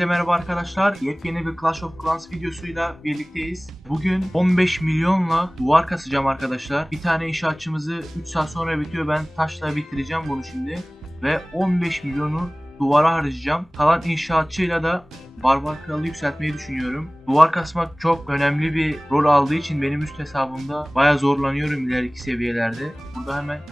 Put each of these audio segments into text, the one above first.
Hepinize merhaba arkadaşlar. Yepyeni bir Clash of Clans videosuyla birlikteyiz. Bugün 15 milyonla duvar kasacağım arkadaşlar. Bir tane inşaatçımızı 3 saat sonra bitiyor. Ben taşla bitireceğim bunu şimdi. Ve 15 milyonu duvara harcayacağım. Kalan inşaatçıyla da Barbar Kralı yükseltmeyi düşünüyorum. Duvar kasmak çok önemli bir rol aldığı için benim üst hesabımda baya zorlanıyorum ileriki seviyelerde. Burada hemen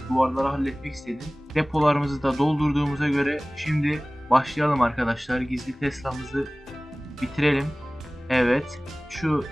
duvarları halletmek istedim. Depolarımızı da doldurduğumuza göre şimdi başlayalım arkadaşlar. Gizli Tesla'mızı bitirelim. Evet. Şu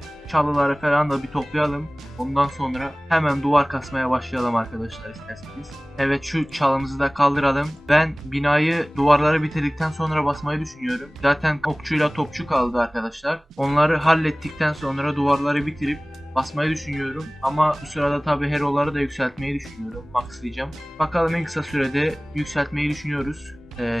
çalıları falan da bir toplayalım. Ondan sonra hemen duvar kasmaya başlayalım arkadaşlar isterseniz. Evet şu çalımızı da kaldıralım. Ben binayı duvarları bitirdikten sonra basmayı düşünüyorum. Zaten okçuyla topçu kaldı arkadaşlar. Onları hallettikten sonra duvarları bitirip basmayı düşünüyorum. Ama bu sırada tabi hero'ları da yükseltmeyi düşünüyorum. Maxlayacağım. Bakalım en kısa sürede yükseltmeyi düşünüyoruz. Ee,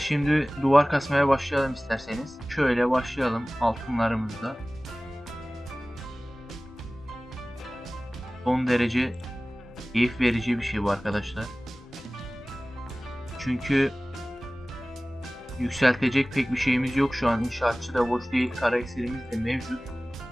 şimdi duvar kasmaya başlayalım isterseniz. Şöyle başlayalım altınlarımızla. Son derece keyif verici bir şey bu arkadaşlar. Çünkü yükseltecek pek bir şeyimiz yok şu an. İnşaatçı da boş değil. Kara de mevcut.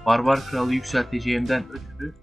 Barbar kralı yükselteceğimden ötürü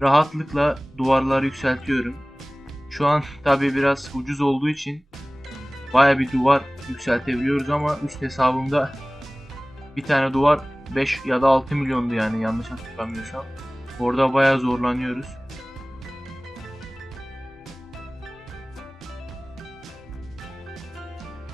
rahatlıkla duvarları yükseltiyorum. Şu an tabi biraz ucuz olduğu için baya bir duvar yükseltebiliyoruz ama üst hesabımda bir tane duvar 5 ya da 6 milyondu yani yanlış hatırlamıyorsam. Orada baya zorlanıyoruz.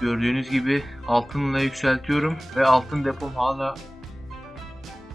Gördüğünüz gibi altınla yükseltiyorum ve altın depom hala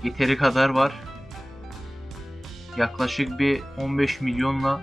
yeteri kadar var. Yaklaşık bir 15 milyonla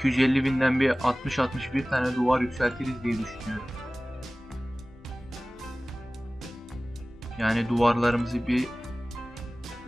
250 binden bir 60-61 tane duvar yükseltiriz diye düşünüyorum. Yani duvarlarımızı bir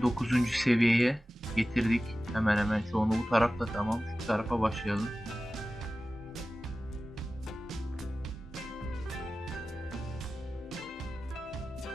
9. seviyeye getirdik. Hemen hemen çoğunu bu tarafta tamam. Şu tarafa başlayalım.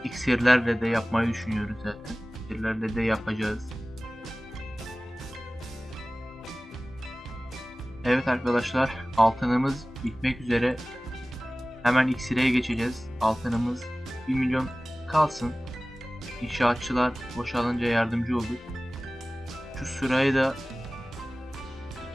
İksirlerle de yapmayı düşünüyoruz zaten. İksirlerle de yapacağız. Evet arkadaşlar altınımız bitmek üzere. Hemen iksire geçeceğiz. Altınımız 1 milyon kalsın. İnşaatçılar boşalınca yardımcı olur. Şu sırayı da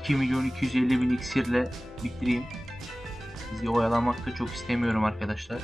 2 milyon 250 bin iksirle bitireyim. Sizi oyalamak da çok istemiyorum arkadaşlar.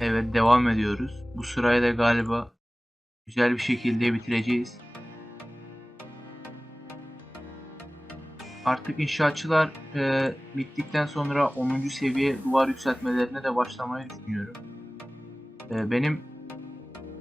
Evet devam ediyoruz. Bu sırayı da galiba güzel bir şekilde bitireceğiz. Artık inşaatçılar e, bittikten sonra 10. seviye duvar yükseltmelerine de başlamayı düşünüyorum. E, benim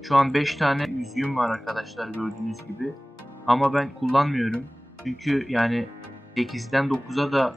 şu an 5 tane yüzüğüm var arkadaşlar gördüğünüz gibi. Ama ben kullanmıyorum. Çünkü yani 8'den 9'a da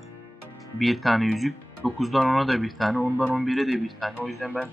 bir tane yüzük. 9'dan 10'a da bir tane. 10'dan 11'e de bir tane. O yüzden ben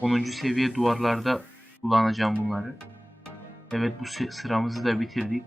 10. seviye duvarlarda kullanacağım bunları. Evet bu sı- sıramızı da bitirdik.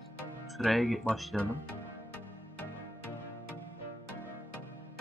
Sıraya başlayalım.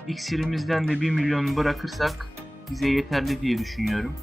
İksirimizden de 1 milyon bırakırsak bize yeterli diye düşünüyorum.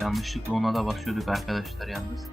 Yanlışlıkla ona da basıyorduk arkadaşlar yalnız.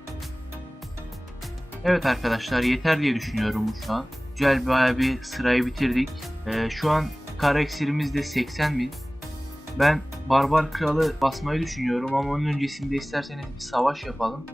Evet arkadaşlar yeter diye düşünüyorum şu an. Güzel bayağı bir sırayı bitirdik. Ee, şu an kara iksirimiz de 80 bin. Ben Barbar Kralı basmayı düşünüyorum ama onun öncesinde isterseniz bir savaş yapalım.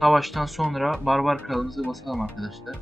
Savaştan sonra Barbar Kralımızı basalım arkadaşlar.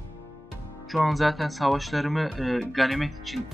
Şu an zaten savaşlarımı e, ganimet için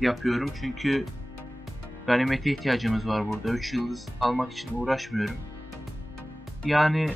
yapıyorum çünkü ganimete ihtiyacımız var burada. 3 yıldız almak için uğraşmıyorum. Yani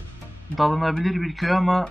dalınabilir bir köy ama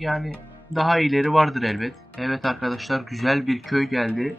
yani daha ileri vardır elbet. Evet arkadaşlar güzel bir köy geldi.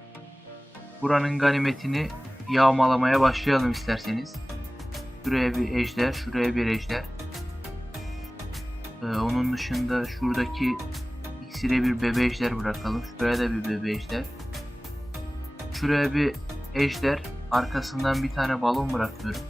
Buranın ganimetini yağmalamaya başlayalım isterseniz. Şuraya bir ejder, şuraya bir ejder. Ee, onun dışında şuradaki iksire bir bebe ejder bırakalım. Şuraya da bir bebe ejder. Şuraya bir ejder. Arkasından bir tane balon bırakıyorum.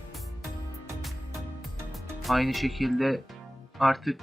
Aynı şekilde artık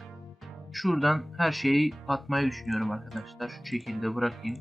şuradan her şeyi atmayı düşünüyorum arkadaşlar. Şu şekilde bırakayım.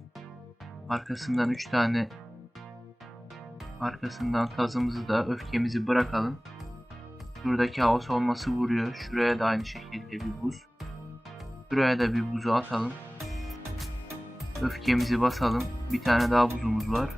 Arkasından 3 tane arkasından tazımızı da öfkemizi bırakalım. Şuradaki havas olması vuruyor. Şuraya da aynı şekilde bir buz. Şuraya da bir buzu atalım. Öfkemizi basalım. Bir tane daha buzumuz var.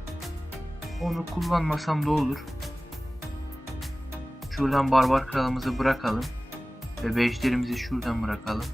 Onu kullanmasam da olur. Şuradan barbar kralımızı bırakalım. Bebe ejderimizi şuradan bırakalım.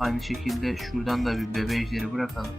Aynı şekilde şuradan da bir bebe ejderi bırakalım.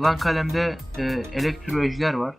Lan kalemde e, elektro ejder var.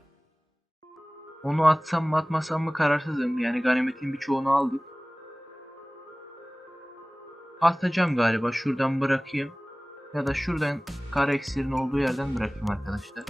Onu atsam mı atmasam mı kararsızım. Yani ganimetin birçoğunu aldık. Atacağım galiba. Şuradan bırakayım. Ya da şuradan kara eksirin olduğu yerden bırakayım arkadaşlar.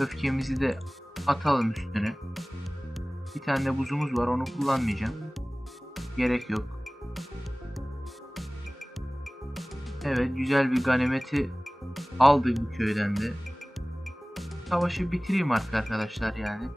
Öfkemizi de atalım üstüne. Bir tane buzumuz var. Onu kullanmayacağım. Gerek yok. Evet güzel bir ganimeti aldık bu köyden de. Savaşı bitireyim artık arkadaşlar yani.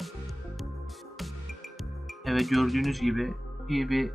Evet gördüğünüz gibi iyi bir,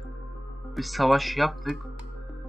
bir savaş yaptık.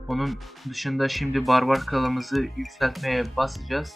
Onun dışında şimdi barbar kralımızı yükseltmeye basacağız.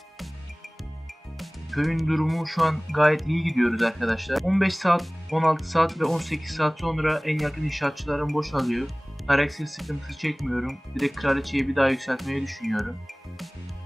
Köyün durumu şu an gayet iyi gidiyoruz arkadaşlar. 15 saat, 16 saat ve 18 saat sonra en yakın inşaatçılarım boşalıyor. Karakter sıkıntısı çekmiyorum. Direkt kraliçeyi bir daha yükseltmeyi düşünüyorum.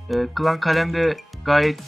Ee, klan kalemde gayet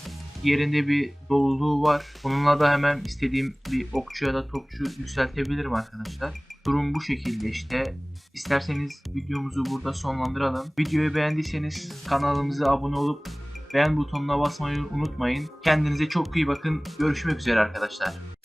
yerinde bir doluluğu var. Onunla da hemen istediğim bir okçu ya da topçu yükseltebilirim arkadaşlar. Durum bu şekilde işte. İsterseniz videomuzu burada sonlandıralım. Videoyu beğendiyseniz kanalımıza abone olup beğen butonuna basmayı unutmayın. Kendinize çok iyi bakın. Görüşmek üzere arkadaşlar.